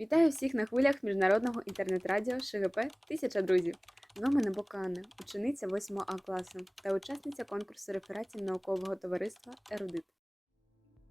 Вітаю всіх на хвилях міжнародного інтернет-радіо ШГП Тисяча друзів. З вами Набока Анна, учениця 8 А класу та учасниця конкурсу рефератів наукового товариства Ерудит.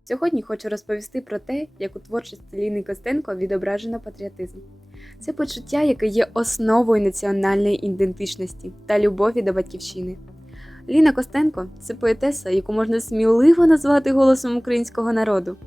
Сьогодні хочу розповісти про те, як у творчості Ліни Костенко відображено патріотизм. Це почуття, яке є основою національної ідентичності та любові до батьківщини. Ліна Костенко це поетеса, яку можна сміливо назвати голосом українського народу.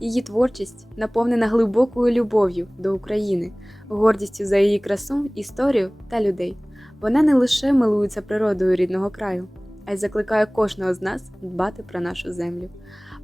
Її творчість наповнена глибокою любов'ю до України, гордістю за її красу, історію та людей. Вона не лише милується природою рідного краю, а й закликає кожного з нас дбати про нашу землю,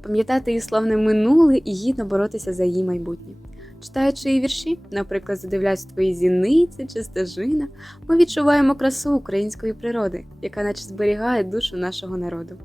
пам'ятати її славне минуле і гідно боротися за її майбутнє. Читаючи її вірші, наприклад, задивляюсь твої зіниці чи стежина, ми відчуваємо красу української природи, яка наче зберігає душу нашого народу.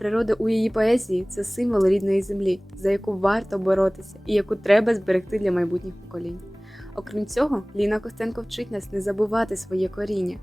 Природа у її поезії це символ рідної землі, за яку варто боротися і яку треба зберегти для майбутніх поколінь. Окрім цього, Ліна Костенко вчить нас не забувати своє коріння.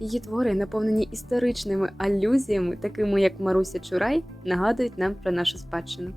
Її твори, наповнені історичними алюзіями, такими як Маруся Чурай, нагадують нам про нашу спадщину,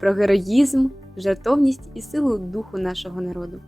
про героїзм, жертовність і силу духу нашого народу.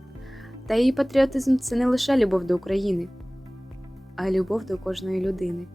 Та її патріотизм це не лише любов до України, а любов до кожної людини.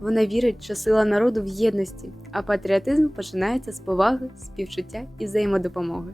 Вона вірить, що сила народу в єдності, а патріотизм починається з поваги, співчуття і взаємодопомоги.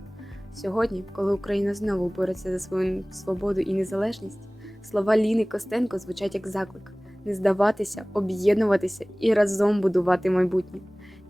Сьогодні, коли Україна знову бореться за свою свободу і незалежність, слова Ліни Костенко звучать як заклик не здаватися, об'єднуватися і разом будувати майбутнє.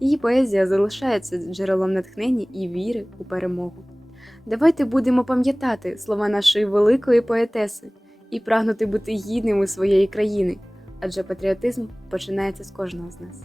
Її поезія залишається джерелом натхнення і віри у перемогу. Давайте будемо пам'ятати слова нашої великої поетеси і прагнути бути гідними своєї країни адже патріотизм починається з кожного з нас.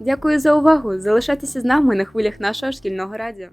Дякую за увагу! Залишайтеся з нами на хвилях нашого шкільного радіо.